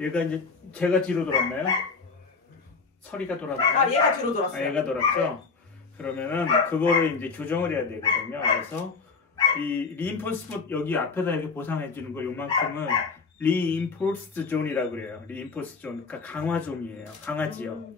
얘가 이제 제가 뒤로 돌았나요? 설이가 돌았나요? 아 얘가 뒤로 아, 돌았어요. 얘가 돌았죠? 그러면은 그거를 이제 교정을 해야 되거든요. 그래서 이 reinforcement 여기 앞에다 이렇게 보상해 주는 거 요만큼은 reinforced zone이라고 그래요. reinforced zone, 그러니까 강화 zone이에요. 강화지요. 음.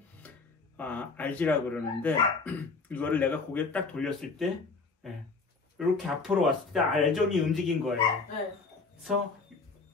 아, RZ라 그러는데 이거를 내가 고개 딱 돌렸을 때 예, 이렇게 앞으로 왔을 때 R zone이 움직인 거예요. 네. 그래서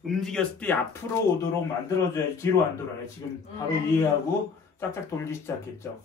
움직였을 때 앞으로 오도록 만들어줘야지 뒤로 안 돌아요. 지금 바로 음. 이해하고 짝짝 돌기 시작했죠.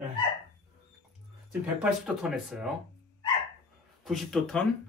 예. 지금 180도 턴 했어요. 90도 턴,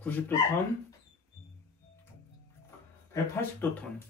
90도 턴, 180도 턴.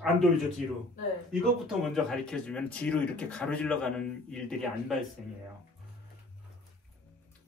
안 돌죠 뒤로. 네. 이것부터 먼저 가르쳐주면 뒤로 이렇게 가로질러 가는 일들이 안 발생해요.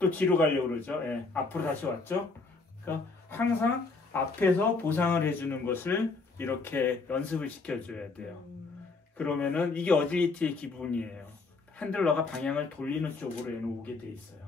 또 뒤로 가려고 그러죠. 예, 앞으로 다시 왔죠. 그러니까 항상 앞에서 보상을 해주는 것을 이렇게 연습을 시켜줘야 돼요. 음. 그러면은 이게 어질리티의 기본이에요. 핸들러가 방향을 돌리는 쪽으로 오게 돼 있어요.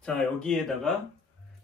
자 여기에다가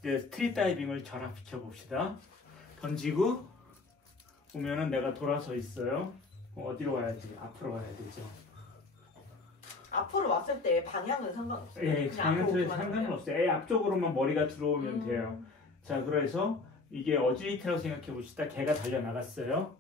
이제 스트릿 다이빙을 결합시켜 봅시다. 던지고 보면은 내가 돌아서 있어요. 어, 어디로 와야 지? 앞으로 와야 되죠. 앞으로 왔을 때 방향은 상관없어요. 예, 그냥 방향 앞으로 상관은 가면 없어요. 예, 앞쪽으로만 머리가 들어오면 음. 돼요. 자, 그래서 이게 어질리티라고 생각해 봅시다. 개가 달려 나갔어요.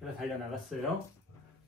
개가 달려 나갔어요.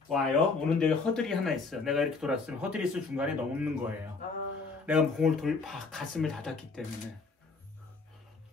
와요. 오는데 허들이 하나 있어요. 내가 이렇게 돌았으면 허들이 있을 중간에 넘는 거예요. 아, 내가 공을 돌 바- 가슴을 닫았기 때문에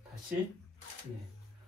다시 예.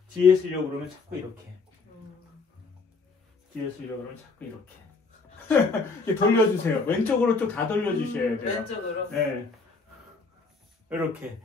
뒤에 서려고 그러면 자꾸 이렇게 음. 뒤에 서려고 그러면 자꾸 이렇게 이렇게 돌려주세요. 왼쪽으로 좀다 돌려주셔야 돼요. 왼쪽으로. 네. 이렇게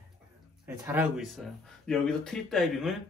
네, 잘하고 있어요. 여기서 treat diving을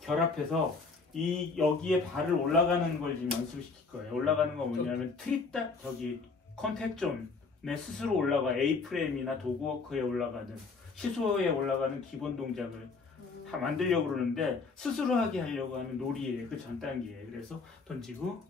결합해서 이 여기에 발을 올라가는 걸 지금 연습시킬 거예요. 올라가는 건 뭐냐면 treat 다 저기 contact zone에 스스로 올라가 A frame이나 도그워크에 올라가는 시소에 올라가는 기본 동작을 음. 다 만들려고 그러는데 스스로 하게 하려고 하는 놀이예요. 그 전 단계예요. 그래서 던지고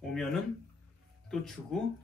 오면은 또 주고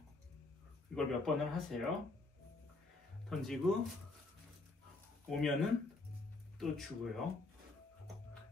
이걸 몇 번을 하세요. 던지고 오면은 또 주고요.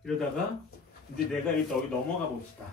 이러다가 이제 내가 여기 넘어가 봅시다.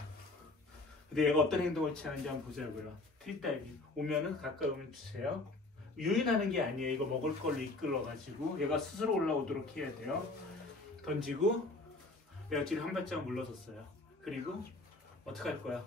근데 얘가 어떤 행동을 취하는지 한번 보자고요. 트립다이빙 오면은 가까이 오면 주세요. 유인하는 게 아니에요. 이거 먹을 걸로 이끌어가지고 얘가 스스로 올라오도록 해야 돼요. 던지고 내가 뒤로 한 발짝 물러섰어요. 그리고 어떻게 할 거야?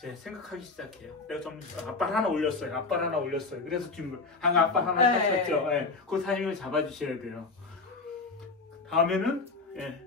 이제 생각하기 시작해요. 내가 좀 앞발 하나 올렸어요. 앞발 하나 올렸어요. 그래서 지금 한 앞발 하나 딱 네. 쳤죠. 예. 그 타이밍을 잡아주셔야 돼요. 다음에는 예.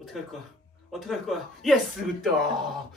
어떻게 할 거야? 어떻게 할 거야? Yes good dog.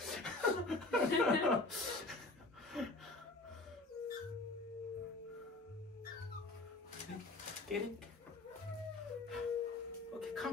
Get it?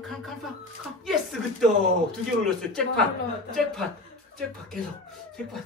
Come. Yes, good dog. 두개 올렸어요. Jackpot, 올라왔다. Jackpot, jackpot 계속, jackpot.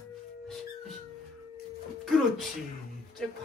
그렇지, jackpot.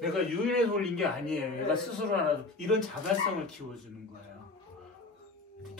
내가 유인해서 올린 게 아니에요. 얘가 네. 스스로 하나 이런 자발성을 키워주는 거예요.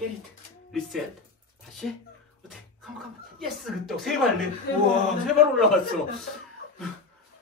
It, reset. 다시. 어때? Come, come. Yes, good dog. 세 발, 네. 우와, 세 발 올라왔어.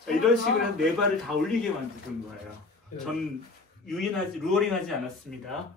자, 이런 식으로 해서 네 발을 다 올리게 만드는 거예요. 전 유인하지 luring하지 않았습니다.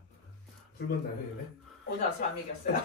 불만 나요 얘네. 오늘 아침 안 얘기했어요.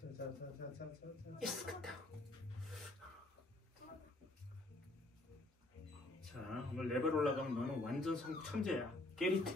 자자자자자자. Yes good dog. 자 오늘 레벨 올라가면 너는 완전 성 천재야. Get it.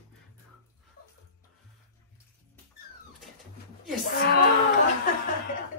Yes.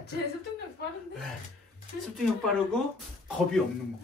제 습득력 빠른데? 습득력 빠르고 겁이 없는 거.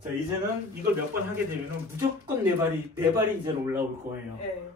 자 이제는 이걸 몇 번 하게 되면 무조건 네 발이 네 발이 이제 올라올 거예요. 네.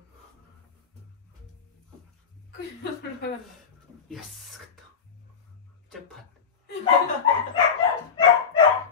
그냥 올라간다. Yes good dog. Jackpot.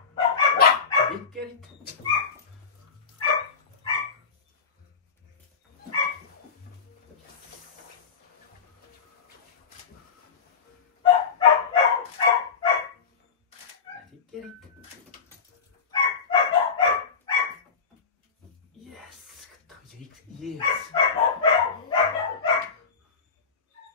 이제 예스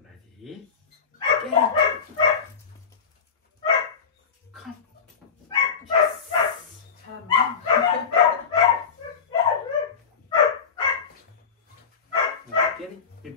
레디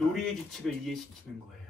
놀이의 규칙을 이해시키는 거예요.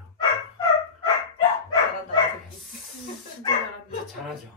잘하죠.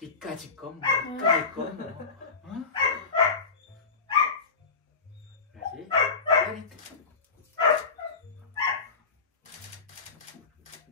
이까짓 건 뭐, 이까짓 건 뭐. 어?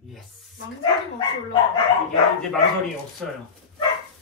Yes. 망설임 없이 올라가. 이게 이제 망설이 없어요.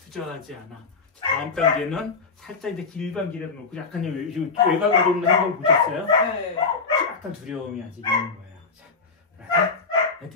주저하지 않아. 다음 단계는 살짝 이제 길반 길에 놓고 약간 외- 외곽으로 한번 보셨어요? 네. 약간 두려움이 아직 있는 거예요.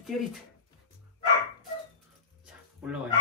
Get it. 자, 올라와야 돼.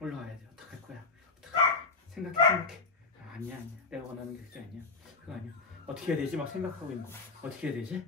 올라와야 돼. 어떡할 거야? 어떡할 생각해, 생각해. 아, 아니야, 아니야. 내가 원하는 게 그게 아니야. 그거 아니야. 어떻게 해야 되지? 막 생각하고 있는 거야. 어떻게 해야 되지?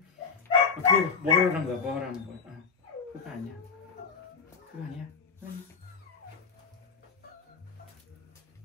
어떻게 해야 돼? 뭐 하라는 거야? 뭐 하라는 거야? 어, 그거 아니야. 그거 아니야. 그거 아니야.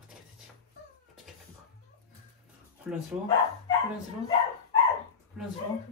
되지? 어떻게 된 거야? 혼란스러워? 혼란스러워? 혼란스러워?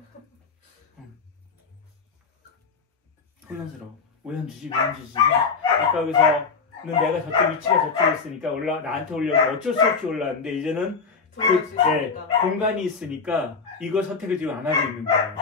혼란스러워. 왜 안 주지? 왜 안 주지? 아까 여기서는 내가 저쪽 위치가 저쪽에 있으니까 올라 나한테 올려고 어쩔 수 없이 올라왔는데 이제는 그, 네. 공간이 있으니까 이거 선택을 지금 안 하고 있는 거예요.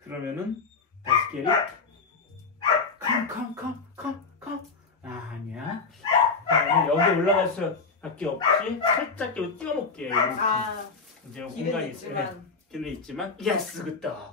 그러면은 다시 깨리 컴컴컴컴컴 아, 아니야. 여기 올라갈 수밖에 없지. 살짝 여기 띄워놓게. 아 이제 공간이 있어요. 있지만 길은 있지만 yes good.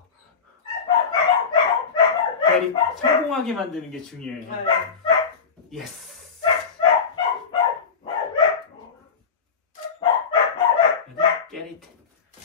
get it 성공하게 만드는 게 중요해요. 네. yes.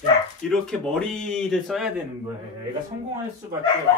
야, 이렇게 머리를 써야 되는 거예요. 얘가 성공할 수밖에 없고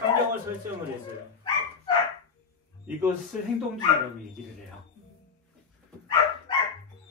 환경을 설정을 해서요. 이것을 행동주의라고 얘기를 해요.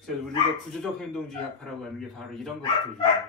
그래서 우리가 구조적 행동주의 학파라고 하는 게 바로 이런 것들이에요.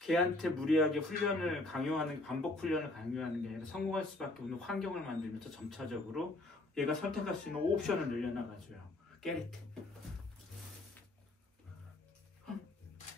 걔한테 무리하게 훈련을 강요하는 반복 훈련을 강요하는 게 아니라 성공할 수밖에 없는 환경을 만들면서 점차적으로 얘가 선택할 수 있는 옵션을 늘려나가줘요. It.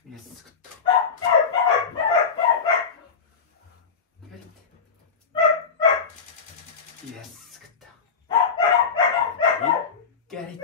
예스. 예스 굿다. Get it.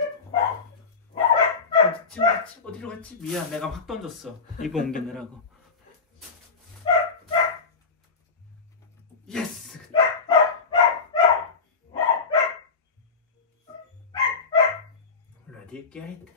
어디 갔지? 어디로 갔지? 미안, 내가 확 던졌어. 이거 옮기느라고. 예스. ready get it.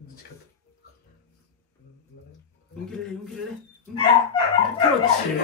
눈치챘다. 용기를 내, 용기를 내. 그렇지.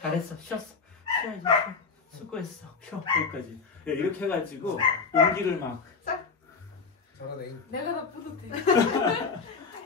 잘했어, 쉬었어. 쉬어 이제 쉬어. 수고했어. 쉬어 여기까지. 네, 이렇게 해가지고 용기를 막 잘하네. 내가 다 뿌듯해.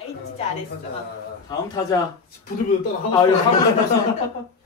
아이 진짜 잘했어. 타자. 다음 타자. 부들부들 따라 하고 아유 싶어. 하고 싶어서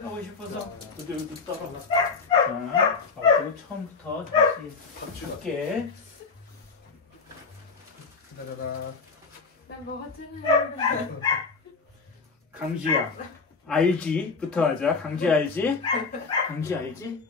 하고 싶어서 부들부들 떨어. 자, 그리고 처음부터 다시. 줄게. 기다려라. 난뭐 하지는 강지야 알지부터 하자 강지 알지? 강지 알지?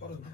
빠른데?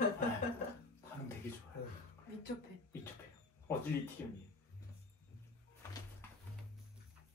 반응 되게 좋아요 미쳐패. 이쪽에 어질리티 경이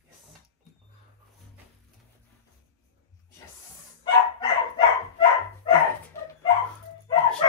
yes yes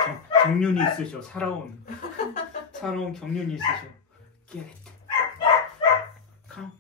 경- 경륜이 있으셔 살아온 살아온 경륜이 있으셔 get it come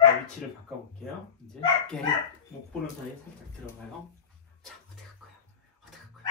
자, 위치를 바꿔볼게요. 이제 get 못 보는 사이에 살짝 들어가요. 자 어디 갈 거야? 어디 갈 거야?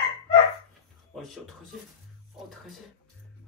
어이씨 어떡하지? 어떡하지?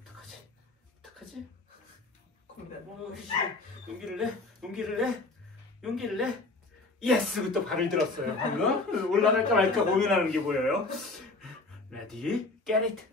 어떡하지? 어떡하지? 고민. 어이씨 용기를 내 용기를 내 용기를 내. yes 또 발을 들었어요 방금. 올라갈까 말까 고민하는 게 보여요 ready get it.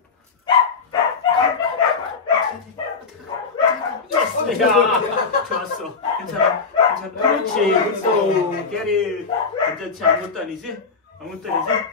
yes 야 좋았어. 괜찮아. 괜찮아. 그렇지. 또 get it. 괜찮지. 아무것도 아니지? 아무것도 아니지?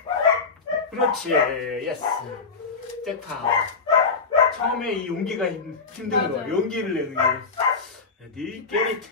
그렇지. yes 잭팟 처음에 이 용기가 힘, 힘든 거. 맞아요. 용기를 내는 게. ready get it.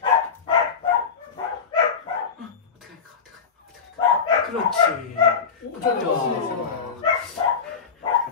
그렇지. 오, 좋아,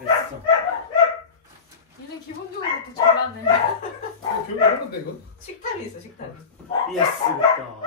어. 잘했어 얘는 기본적으로 더 잘하네. 이거 교육을 했는데 이건? 식탐 식탐이 있어 식탐. yes 됐다.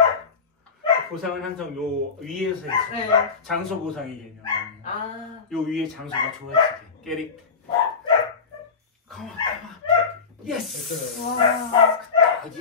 보상은 항상 요 위에서 해줘. 네. 장소 보상의 개념. 아. 요 위에 장소가 좋아지게. get it. come on, come on. yes. 와. 아, yes.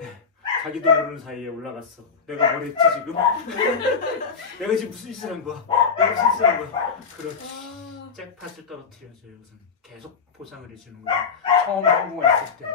네, 자기도 모르는 사이에 올라갔어. 내가 뭘 했지 지금? 내가 지금 무슨 짓을 한 거야? 내가 무슨 짓을 한 거야? 그렇지. 아. 잭팟을 떨어뜨려줘요. 여기서는 계속 보상을 해주는 거야. 처음 성공했을 때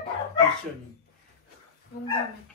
미션이. 용감해.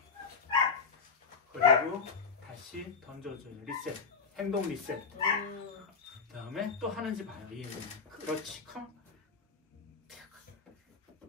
그리고 다시 던져줘요. 리셋. 행동 리셋. 음. 그다음에 또 하는지 봐요. 얘는. 그렇지. come.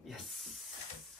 yes.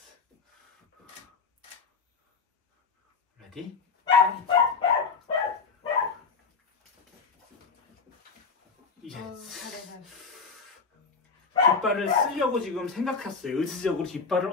ready? 어, yes. 뒷발을 쓰려고 지금 생각했어요. 의지적으로 뒷발을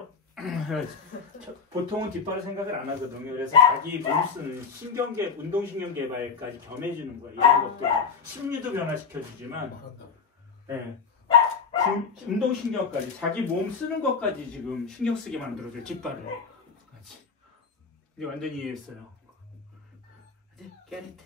저- 보통은 뒷발을 생각을 안 하거든요. 그래서 자기 몸 쓰는 신경계, 운동신경 개발까지 겸해주는 거예요. 이런 것들 심리도 변화시켜주지만. 예. 중- 운동신경까지 자기 몸 쓰는 것까지 지금 신경 쓰게 만들어줘요. 뒷발을. 이제 완전히 이해했어요. 이제 get it.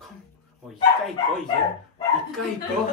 come. 어 이까 이 거 이제 이까 이 거.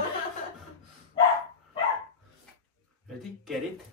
Ready get it.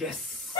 yes.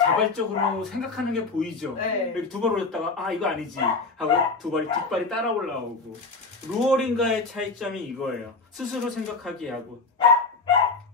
자발적으로 생각하는 게 보이죠. 네. 이렇게 두 발 올렸다가 아 이거 아니지 하고 두 발이 뒷발이 따라 올라오고 루어링과의 차이점이 이거예요 스스로 생각하게 하고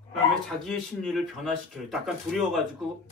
그다음에 자기의 심리를 변화시켜요 약간 두려워가지고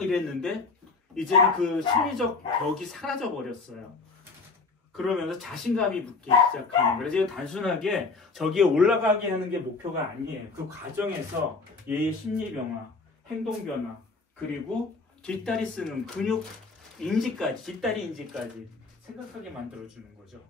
이랬는데 이제는 그 심리적 벽이 사라져 버렸어요 그러면서 자신감이 붙기 시작하는 거예요 그래서 단순하게 저기에 올라가게 하는 게 목표가 아니에요 그 과정에서 얘의 심리 변화 행동 변화 그리고 뒷다리 쓰는 근육 인지까지 뒷다리 인지까지 생각하게 만들어주는 거죠.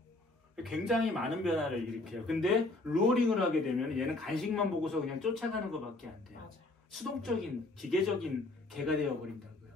굉장히 많은 변화를 일으켜요. 근데 루어링을 하게 되면 얘는 간식만 보고서 그냥 쫓아가는 것밖에 안 돼요. 맞아요. 수동적인 기계적인 개가 되어 버린다고요.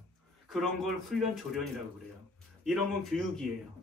그런 걸 훈련 조련이라고 그래요. 이런 건 교육이에요.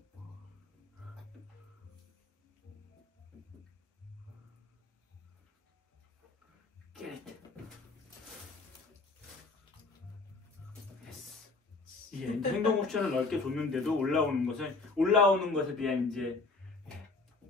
예, 이제 행동 옵션을 넓게 줬는데도 올라오는 것은 올라오는 것에 대한 이제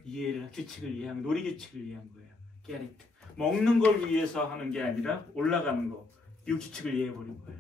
이해를 규칙을 이해한 놀이 규칙을 이해한 거예요. It. 먹는 걸 위해서 하는 게 아니라 올라가는 거. 이 규칙을 이해해 버린 거예요.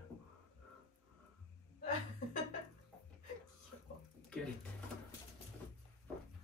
It.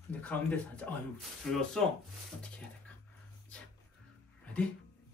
근데 가운데서 하자. 아유, 들렸어? 어떻게 해야 될까? 자?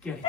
Get it.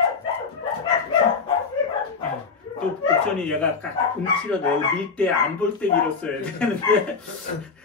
어, 또 옵션이 얘가 움츠려 넣어 밀 때 안 볼 때 밀었어야 되는데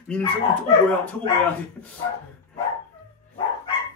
민서 저거 뭐야? 저거 뭐야?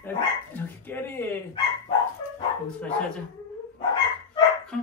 야, 저기 get it. 여기서 다시 하자. come.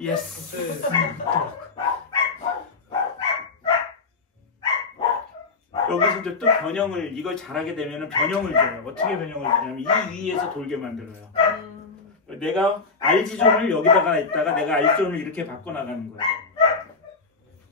yes. 여기서 이제 또 변형을 이걸 잘하게 되면 변형을 줘요 어떻게 변형을 주냐면 이 위에서 돌게 만들어요. 음. 내가 알지존을 여기다가 있다가 내가 알지존을 이렇게 바꿔 나가는 거야.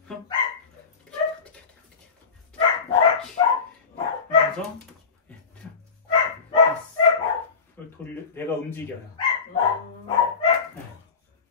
흠? 하면서 예. 이걸 돌려 내가 움직여요. 음.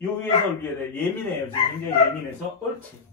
요 위에서 올려야 돼. 예민해요. 지금 굉장히 예민해서 옳지.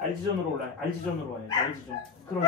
알지존으로 올라요. 알지존으로 와요. 알지존. 그렇지.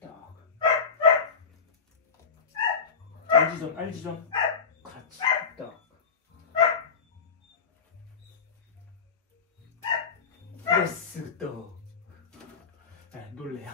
굿다. 알 지존, 알지존. 그렇지. 딱. 예스, 또. 네, 놀래요.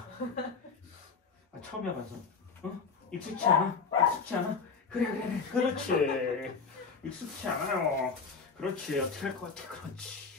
아, 처음 해봐서. 어? 익숙치 않아? 익숙치 않아? 그래, 그래, 그래. 그렇지. 익숙치 않아요. 그렇지. 어떻게 할 것 같아? 그렇지.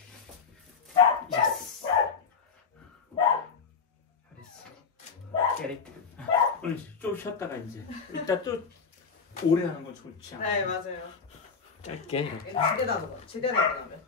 yes. 잘했어. get it. 오늘 좀 쉬었다가 이제 일단 또 오래 하는 건 좋지 않아. 네 맞아요. 짧게 이렇게. 지대 단어 지대 단어 하면.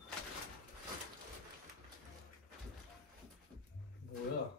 뭐야?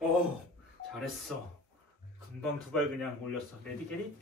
오 잘했어. 금방 두 발 그냥 올렸어. ready get it?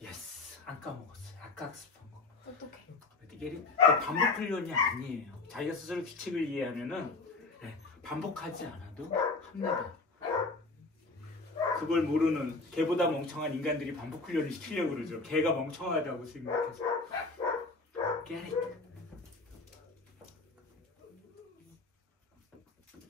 yes. 안 까먹었어요. 아까 학습한 거. 똑똑해. ready get it? 반복 훈련이 아니에요. 자기가 스스로 규칙을 이해하면은 네, 반복하지 않아도 합니다. 그걸 모르는 개보다 멍청한 인간들이 반복 훈련을 시키려고 그러죠. 개가 멍청하다고 생각해서. Get it.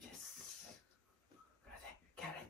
Yes. 그래, get it.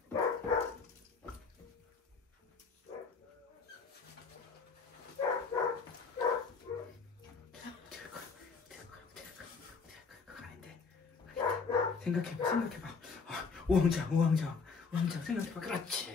생각해봐, 생각해봐. 아, 우왕좌, 우왕좌, 우 왕좌 생각해봐. 그렇지.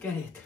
Get it.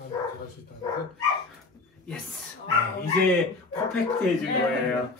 어, 잘할 수 있다는 거. Yes. 네, 이제 퍼펙트해진 거예요.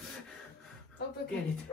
어떻게? Get it.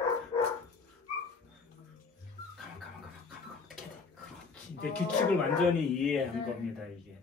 가만, 가만, 가만, 가만, 가만. 어떻게 해야 돼? 그렇지. 이제 규칙을 완전히 이해한 네. 겁니다. 이게.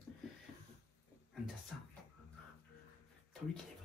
앉았어. 돌기.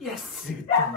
예스. 됐다.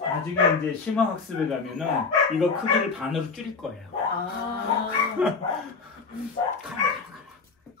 나중에 이제 심화 학습에 가면은 이거 크기를 반으로 줄일 거예요. 아.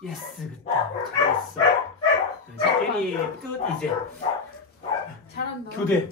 yes, 됐다. 잘했어. 이제 get it 끝 이제 잘한다. 교대.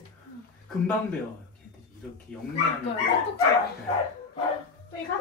금방 배워. 걔들이 이렇게 애들. 그러니까 똑똑 잘해. 네. 여기 가?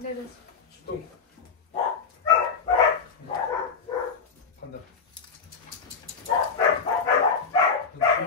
네, 네. 출동.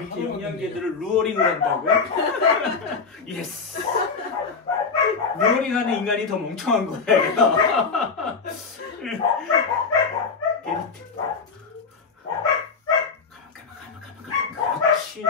이렇게 영리한 개들을 luring을 한다고요? Yes. luring하는 인간이 더 멍청한 거예요. 가만 가만 가만 가만 가만. 그렇지.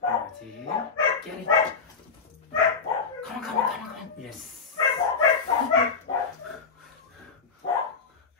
그렇지. Get it. 가만 가만 가만 가만. Yes.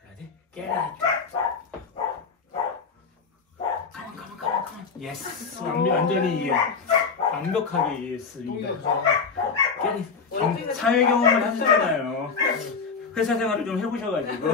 그렇지. 게리트. 가만 가만 가만 가만. 예스. 완- 완전히 이해. 완벽하게 이해했습니다. 똥이라도 잖아 깨리 경- 사회 경험을 하셨잖아요. 회사 생활을 좀 해보셔가지고.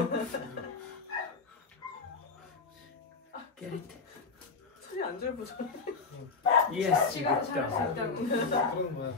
깨리트. 소리 안 줄보죠. 예스. 지가 잘할 수 그렇다. 있다고. 거야.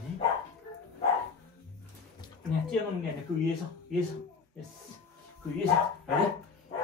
그냥 뛰어넘는 게 아니라 그 위에서 위에서 yes. 그 위에서 그래?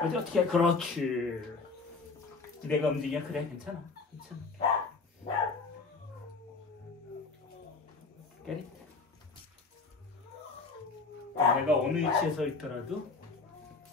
어디 어떻게 해? 그렇지. 내가 움직이면 그래 괜찮아 괜찮아. Get it. 내가 어느 위치에 서 있더라도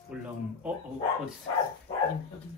올라오는 어, 어 어디 있어? 여기 있네 여기 있네.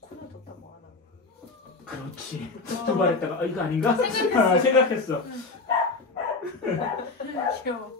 코를 뒀다고 하나. 그렇지. 두발 했다가 아 이거 아닌가? 아, 생각했어. 귀여워.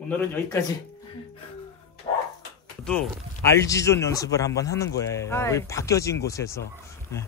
오늘은 여기까지. 또 알지존 연습을 한번 하는 거예요. 아이. 우리 바뀌어진 곳에서. 네.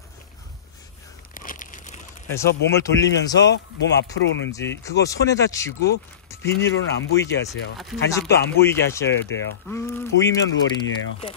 그래서 몸을 돌리면서 몸 앞으로 오는지 그거 손에다 쥐고 비닐로는 안 보이게 하세요. 아, 간식도 안 안 보이게 하셔야 돼요. 음. 보이면 루어링이에요. 네.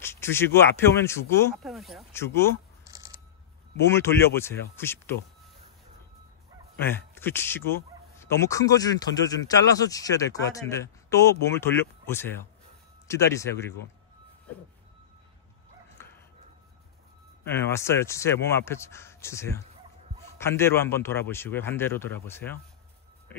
주- 주시고 앞에 오면 주고 앞에 오면? 주고 몸을 돌려보세요. 90도. 네, 그 주시고 너무 큰거준 던져준 잘라서 주셔야 될것 아, 같은데 또 몸을 돌려보세요. 기다리세요. 그리고 네, 왔어요. 주세요. 몸 앞에 주- 주세요. 반대로 한번 돌아보시고요. 반대로 돌아보세요.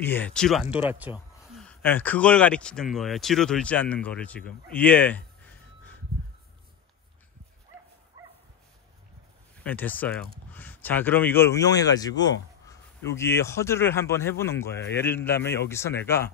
예, 뒤로 안 돌았죠. 예, 그걸 가리키는 거예요. 뒤로 돌지 않는 거를 지금. 예. 네, 됐어요. 자, 그럼 이걸 응용해가지고 여기 허드를 한번 해보는 거예요. 예를 들면 여기서 내가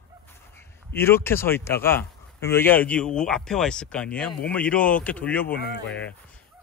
이렇게 서 있다가 여기가 여기 오- 앞에 와 있을 거 아니에요? 네. 몸을 이렇게 돌려보는 거예요.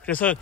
그래서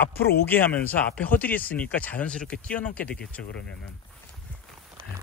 앞으로 오게 하면서 앞에 허들이 있으니까 자연스럽게 뛰어넘게 되겠죠. 그러면은 네.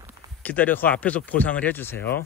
기다려 그 앞에서 보상을 해주세요.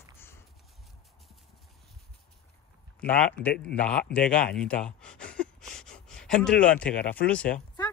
나, 내, 나, 내가 아니다. 핸들러한테 가라. 부르세요. 자.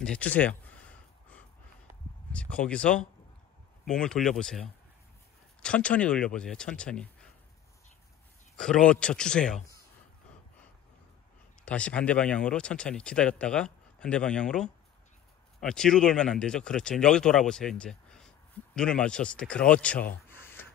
이제 주세요. 거기서 몸을 돌려보세요. 천천히 돌려보세요. 천천히. 그렇죠. 주세요. 다시 반대 방향으로 천천히 기다렸다가 반대 방향으로 어, 뒤로 돌면 안 되죠. 그렇죠. 여기 돌아보세요. 이제 눈을 마주쳤을 때 그렇죠.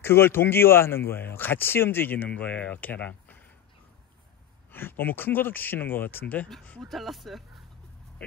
그걸 동기화하는 거예요. 같이 움직이는 거예요. 걔랑. 너무 큰 것도 주시는 것 같은데. 못 잘랐어요.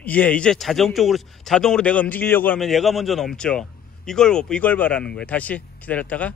예, 이제 자동적으로 자동으로 내가 움직이려고 하면 얘가 먼저 넘죠. 이걸 이걸 바라는 거예요. 다시 기다렸다가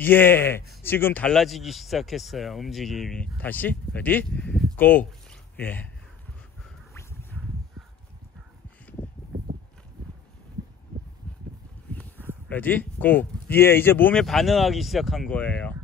예, 지금 달라지기 시작했어요. 움직임이 다시 ready go. 예. Ready go. 예, 이제 몸에 반응하기 시작한 거예요.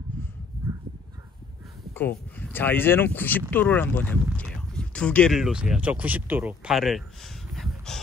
Go. 자, 이제는 90도를 한번 해볼게요. 두 개를 놓으세요. 저 90도로 발을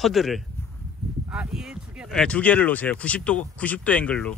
허들을 아, 얘두 개를. 네, 두 개를 놓으세요. 90도 90도 앵글로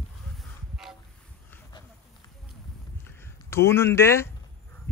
도는데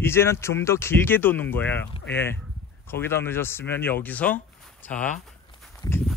이제는 좀 더 길게 도는 거예요. 예, 거기다 넣으셨으면 여기서 자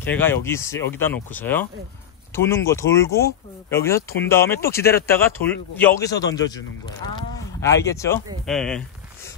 걔가 여기 있어 여기다 놓고서요. 네. 도는 거 돌고 돌고. 여기서 돈 다음에 또 기다렸다가 돌 돌고. 여기서 던져주는 거예요. 아, 알겠죠? 네. 예, 예.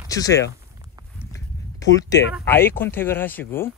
주세요. 볼 때 아이 컨택을 하시고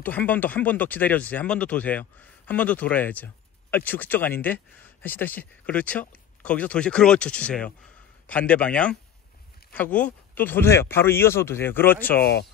더 한 번 더 한 번 더 기다려 주세요. 한 번 더 도세요. 한 번 더 돌아야죠. 아, 저 그쪽 아닌데? 다시 다시. 그렇죠? 거기서 도시 그렇죠. 주세요. 반대 방향 하고 또 도세요. 바로 이어서 도세요. 그렇죠.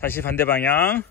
다시 반대 방향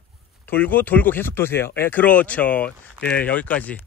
돌고 돌고 계속 도세요. 예, 그렇죠. 예, 여기까지.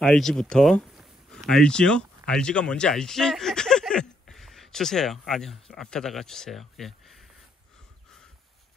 알지부터 알지요? 알지가 뭔지 알지? 주세요. 아니요, 앞에다가 주세요. 예.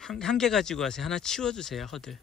한, 한 개 가지고 가세요. 하나 치워주세요, 허들.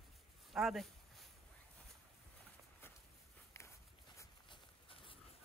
아, 네.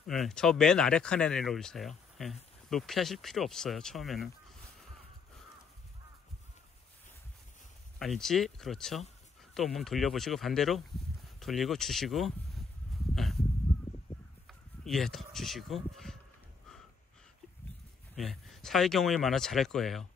예, 저맨 아래 칸에 내려오세요. 예, 높이 하실 필요 없어요, 처음에는. 알지? 그렇죠. 또 몸 돌려보시고 반대로 돌리고 주시고 예, 예, 더 주시고 예, 사회 경험이 많아 잘할 거예요.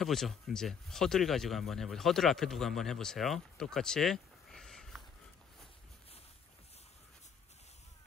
해보죠. 이제 허들 가지고 한번 해보죠. 허들 앞에 두고 한번 해보세요. 똑같이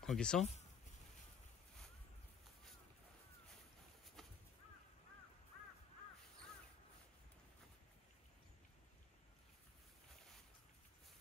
거기서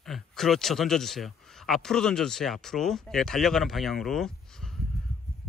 예, 그렇죠. 던져주세요. 앞으로 던져주세요. 앞으로. 예, 달려가는 방향으로.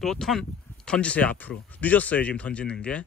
또 턴, 던지세요. 앞으로. 늦었어요. 지금 던지는 게.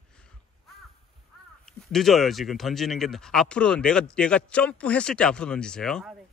늦어요. 지금 던지는 게. 앞으로 내가, 얘가 점프했을 때 앞으로 던지세요. 아, 네.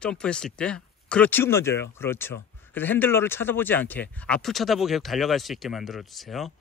점프했을 때. 그렇, 지금 던져요. 그렇죠. 그래서 handler를 쳐다보지 않게 앞을 쳐다보고 계속 달려갈 수 있게 만들어 주세요.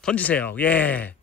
던지세요. 예.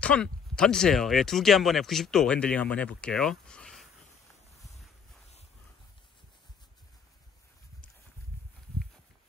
턴, 던지세요. 예, 두 개 한번 해, 90도 핸들링 한번 해 볼게요.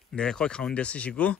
네, 거기 가운데 쓰시고.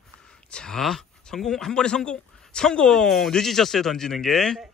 자, 성공, 한 번에 성공! 성공! 늦으셨어요, 던지는 게. 네.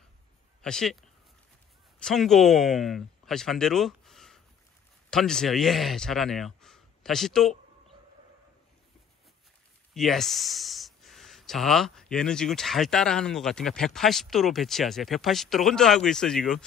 다시. 성공! 다시 반대로. 던지세요. 예, 잘하네요. 다시 또. Yes. 자, 얘는 지금 잘 따라하는 것 같으니까 180도로 배치하세요. 180도로 혼자 하고 있어, 지금.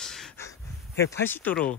180도로.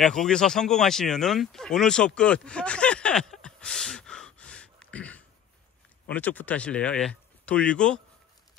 야, 거기서 성공하시면은 오늘 수업 끝. 어느 쪽부터 하실래요? 예. 돌리고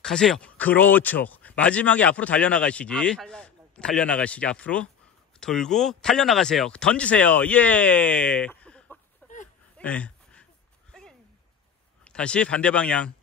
가세요. 그렇죠. 마지막에 앞으로 달려나가시기. 아. 달려나가시기 앞으로 돌고 달려나가세요. 던지세요. 예. 예. 다시 반대 방향.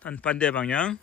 단- 반대 방향.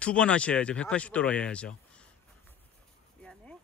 두 번 하셔야죠. 180도로 해야죠. 미안해.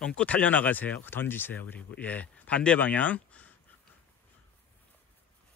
넘고 달려나가세요. 던지세요. 그리고 예 반대 방향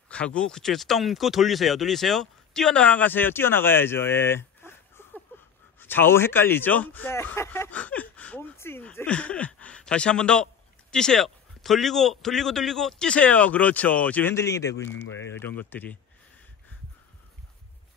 가고 그쪽에서 똥고 돌리세요. 돌리세요. 뛰어나가세요. 뛰어나가야죠. 예 좌우 헷갈리죠? 네. 몸치 이제. 다시 한 번 더 뛰세요. 돌리고 돌리고 돌리고 뛰세요. 그렇죠. 지금 핸들링이 되고 있는 거예요. 이런 것들이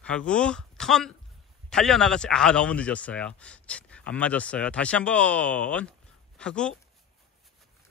하고 턴 달려 나갔어요. 아 너무 늦었어요. 치, 안 맞았어요. 다시 한번 하고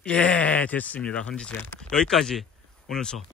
예 됐습니다. 던지세요. 여기까지 오늘 수업.